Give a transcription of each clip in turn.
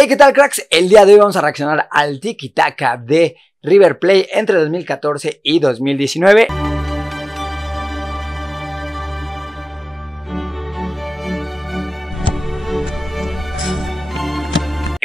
Hey, ¿qué tal, cracks? El día de hoy vamos a reaccionar al tiki-taka de River Play entre 2014 y 2019.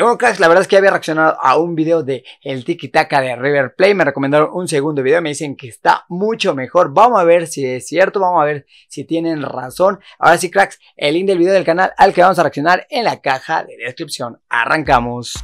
Y bueno, cracks, la verdad es que había reaccionado a un video de el tiki taka de River Play. Me recomendaron un segundo video. Me dicen que está mucho mejor. Vamos a ver si es cierto. Vamos a ver si tienen razón. Ahora sí, cracks, el link del video del canal al que vamos a reaccionar en la caja de descripción. Arrancamos.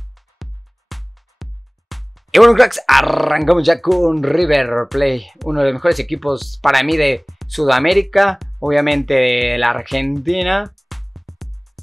Y bueno, cracks, arrancamos ya con River Play. Uno de los mejores equipos para mí de Sudamérica. Obviamente de la Argentina.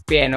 Bien,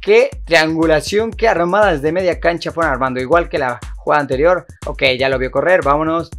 qué triangulación, qué armadas de media cancha fueron armando. Igual que la jugada anterior. Ok, ya lo vio correr, vámonos.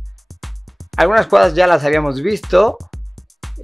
Algunas jugadas ya las habíamos visto.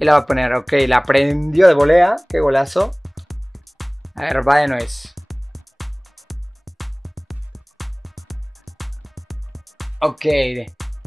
Y la va a poner, ok, la prendió de volea. Qué golazo. A ver, va de nuez. Ok,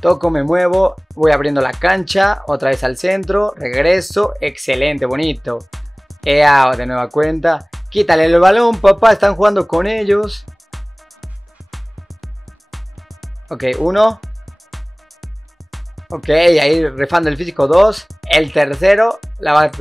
toco, me muevo, voy abriendo la cancha, otra vez al centro, regreso, excelente, bonito. Ea, de nueva cuenta, Quítale el balón, papá. Están jugando con ellos. Ok, uno. Ok, ahí refando el físico dos. El tercero. La va,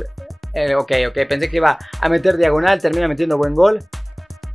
eh, ok, ok. Pensé que iba a meter diagonal. Termina metiendo buen gol.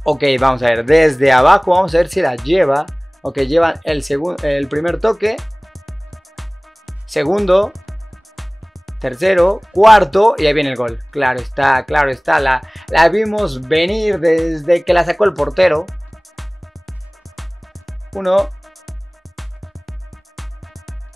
Ok, vamos a ver. Desde abajo vamos a ver si la lleva. Ok, lleva el, el primer toque. Segundo tercero, cuarto y ahí viene el gol. Claro está, claro está. La, la vimos venir desde que la sacó el portero. Uno.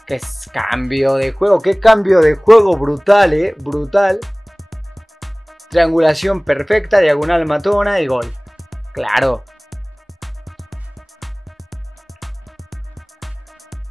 Qué cambio de juego, qué cambio de juego brutal, eh. Brutal. Triangulación perfecta, diagonal matona y gol. Claro.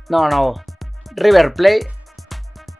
No, no. River Play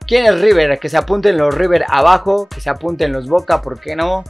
¿Quién es River? Que se apunten los River abajo, que se apunten los Boca, ¿por qué no?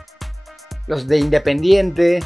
Los de Independiente.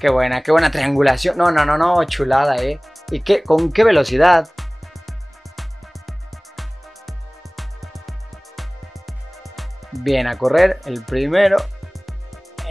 Qué buena, qué buena triangulación. No, no, no, no, chulada, ¿eh? ¿Y qué, con qué velocidad? Bien, a correr el primero,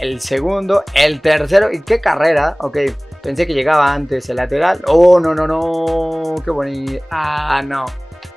el segundo, el tercero. ¿Y qué carrera? Ok, Pensé que llegaba antes el lateral. Oh, no, no, no. Qué bonito. Ah, no.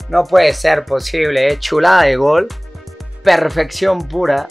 No puede ser posible. ¿eh? Chulada de gol. Perfección pura.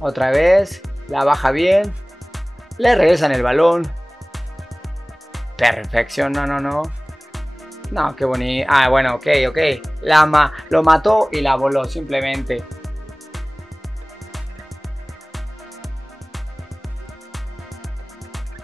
Otra vez. La baja bien. Le regresan el balón. Perfección. No, no, no. No, qué bonito. Ah, bueno, ok, ok. La lo mató y la voló simplemente.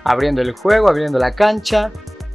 Abriendo el juego, abriendo la cancha,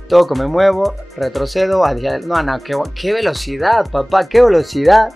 toco, me muevo, retrocedo. No, no, qué, qué velocidad, papá, qué velocidad.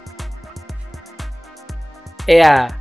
Ea,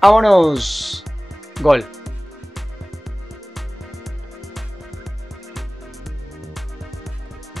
vámonos, gol.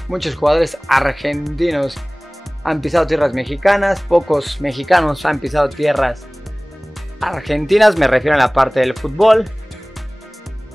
Muchos jugadores argentinos han pisado tierras mexicanas, pocos mexicanos han pisado tierras argentinas, me refiero a la parte del fútbol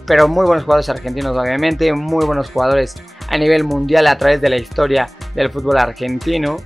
pero muy buenos jugadores argentinos obviamente, muy buenos jugadores a nivel mundial a través de la historia del fútbol argentino.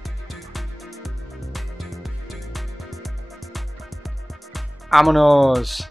Vámonos.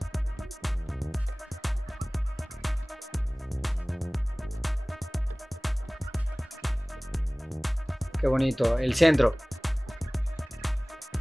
Qué bonito. El centro.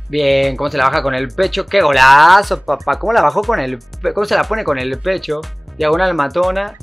Bien, cómo se la baja con el pecho. ¡Qué golazo, papá! ¿Cómo la bajó con el... ¿Cómo se la pone con el pecho? Diagonal matona.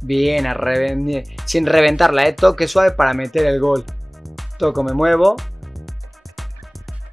Bien, a sin reventarla, ¿eh? Toque suave para meter el gol. Toco, me muevo.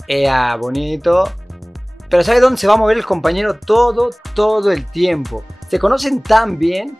Ea, bonito. Pero ¿sabe dónde se va a mover el compañero? Todo, todo el tiempo. Se conocen tan bien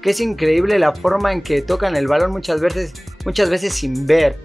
que es increíble la forma en que tocan el balón muchas veces, muchas veces sin ver.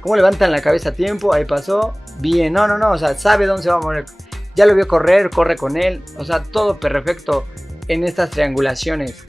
¿Cómo levantan la cabeza a tiempo? Ahí pasó. Bien, no, no, no. O sea, sabe dónde se va a mover ya lo vio correr, corre con él. O sea, todo perfecto en estas triangulaciones.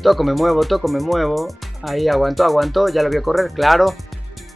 Toco, me muevo, toco, me muevo. Ahí aguantó, aguantó. Ya lo vio correr, claro.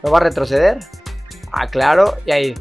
¿Lo va a retroceder? Ah, claro. Y ahí.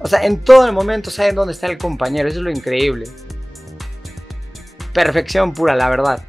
O sea, en todo el momento saben dónde está el compañero. Eso es lo increíble. Perfección pura, la verdad.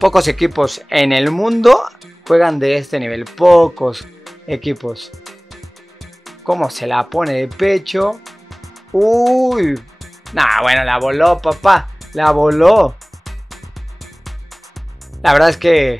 Pocos equipos en el mundo juegan de este nivel. Pocos equipos. Cómo se la pone de pecho. Uy. Nah, bueno, la voló, papá. La voló. La verdad es que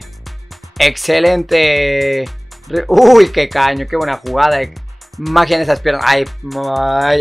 excelente. Uy, qué caño, qué buena jugada. Magia en esas piernas. Ay,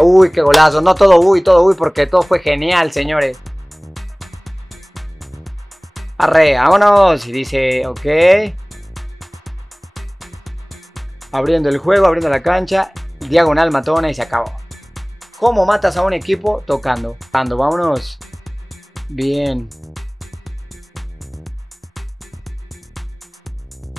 uy, qué golazo. No todo uy, todo uy, porque todo fue genial, señores. Arre, vámonos. Y dice, ok. Abriendo el juego, abriendo la cancha. Diagonal matona y se acabó. ¿Cómo matas a un equipo? Tocando. Tocando, vámonos. Bien.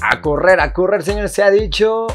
A correr, a correr, señor, se ha dicho.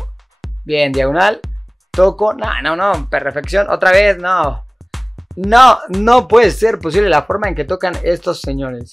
Bien, diagonal. Toco. No, no, no. Perfección. Otra vez, no. No, no puede ser posible la forma en que tocan estos señores.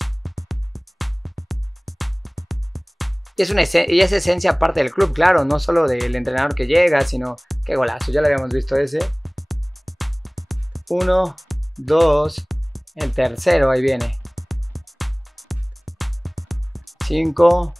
Y es, una y es esencia parte del club, claro, no solo del entrenador que llega, sino... ¡Qué golazo! Ya lo habíamos visto ese. Uno, dos, el tercero, ahí viene. Cinco,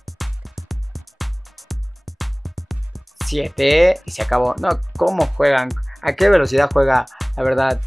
7 y se acabó. No, ¿cómo juegan? ¿A qué velocidad juega, la verdad,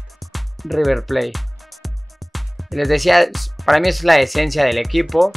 River Play? Les decía, para mí es la esencia del equipo.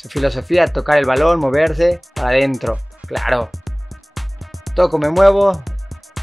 Su filosofía, tocar el balón, moverse para adentro. Claro. Toco, me muevo.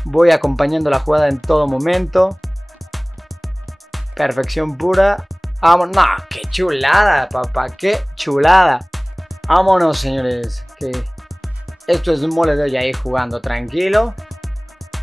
Voy acompañando la jugada en todo momento. Perfección pura. Vamos, no, qué chulada, papá, qué chulada. Vámonos, señores. Que esto es un mole de ahí jugando tranquilo.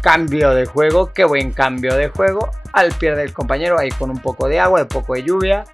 Cambio de juego, qué buen cambio de juego. Al pie del compañero ahí con un poco de agua, un poco de lluvia.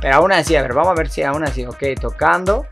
Pero aún así, a ver, vamos a ver si aún así, ok, tocando.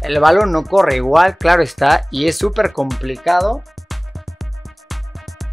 El balón no corre igual, claro está, y es súper complicado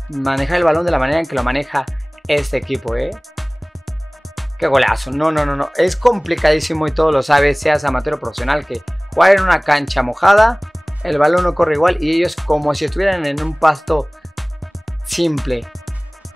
manejar el balón de la manera en que lo maneja este equipo, ¿eh? Qué golazo, no, no, no, no, es complicadísimo y todo lo sabes, seas amateur o profesional, que jugar en una cancha mojada el balón no corre igual y ellos como si estuvieran en un pasto simple,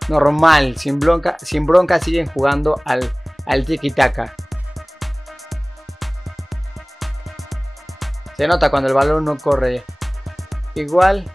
normal, sin bronca, sin bronca siguen jugando al, al tiki-taka. Se nota cuando el balón no corre igual.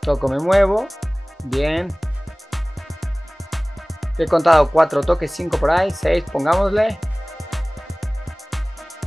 Toco, me muevo. Bien. He contado 4 toques, 5 por ahí, 6, pongámosle.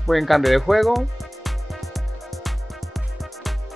Buen cambio de juego.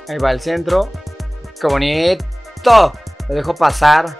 Ahí va el centro. ¡Qué bonito! Lo dejo pasar.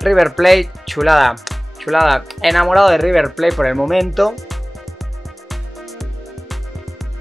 River Plate, chulada. Chulada. Enamorado de River Plate por el momento.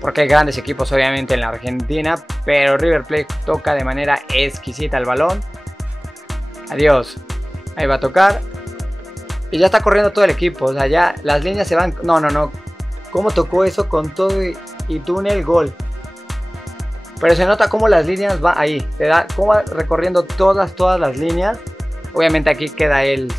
Porque hay grandes equipos obviamente en la Argentina. Pero River Plate toca de manera exquisita el balón. Adiós. Ahí va a tocar. Y ya está corriendo todo el equipo. O sea, ya las líneas se van. No, no, no. ¿Cómo tocó eso con todo y, y túnel gol? Pero se nota cómo las líneas va ahí. Te da cómo va recorriendo todas, todas las líneas. Obviamente aquí queda el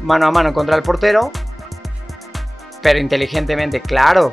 mano a mano contra el portero. Pero inteligentemente, claro.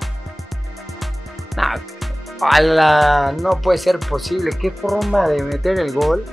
No puede ser posible. ¿Qué forma de meter el gol?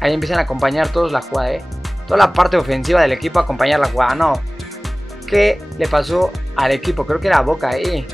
Ahí empiezan a acompañar todos la jugada, ¿eh? Toda la parte ofensiva del equipo a acompañar la jugada. No. ¿Qué le pasó al equipo? Creo que era Boca ahí.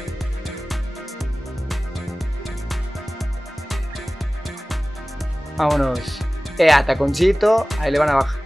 Vámonos. Eh, ataconcito. Ahí le van a bajar.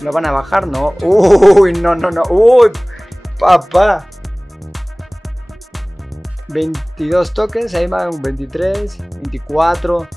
¿Lo van a bajar? No. Uy, no, no, no. Uy, papá. 22 toques. Ahí van 23, 24.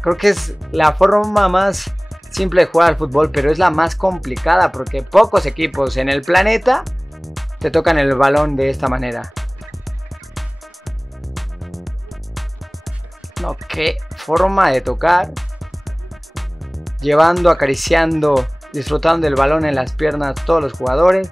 Creo que es la forma más simple de jugar al fútbol, pero es la más complicada porque pocos equipos en el planeta te tocan el balón de esta manera. No, qué forma de tocar. Llevando, acariciando, disfrutando del balón en las piernas todos los jugadores.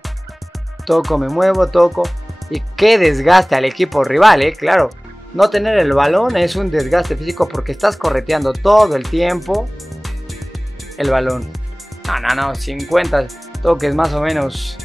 Toco, me muevo, toco. Y qué desgaste al equipo rival, ¿eh? Claro, no tener el balón es un desgaste físico porque estás correteando todo el tiempo el balón. No, no, no, 50 toques más o menos.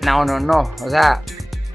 No, no, no, o sea,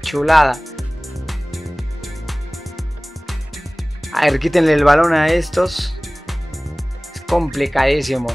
chulada. A ver, quítenle el balón a estos. Es complicadísimo.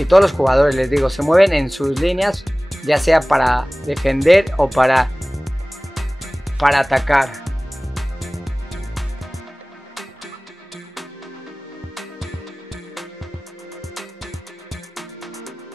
Y todos los jugadores, les digo, se mueven en sus líneas ya sea para defender o para, para atacar.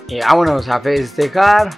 Y vámonos a festejar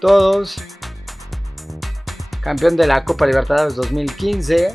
todos. Campeón de la Copa Libertadores 2015.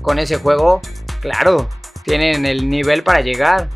Con ese juego, claro, tienen el nivel para llegar.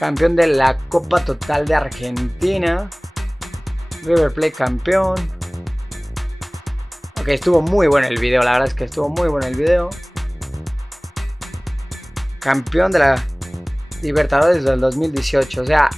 Campeón de la Copa Total de Argentina. River Plate campeón. Ok, estuvo muy bueno el video, la verdad es que estuvo muy bueno el video. Campeón de la Libertadores del 2018. O sea,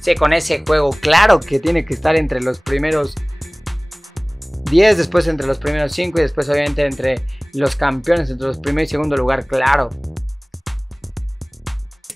sé con ese juego, claro que tiene que estar entre los primeros 10, después entre los primeros 5 y después obviamente entre los campeones, entre los primeros y segundo lugar, claro.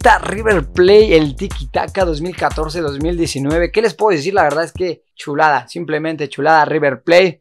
River Play, el Tiki Taka 2014-2019. ¿Qué les puedo decir? La verdad es que chulada, simplemente chulada River Play.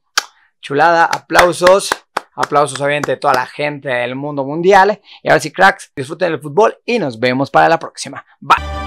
Chulada, aplausos. Aplausos obviamente de toda la gente del mundo mundial. Y ahora sí, cracks, disfruten del fútbol y nos vemos para la próxima. Bye.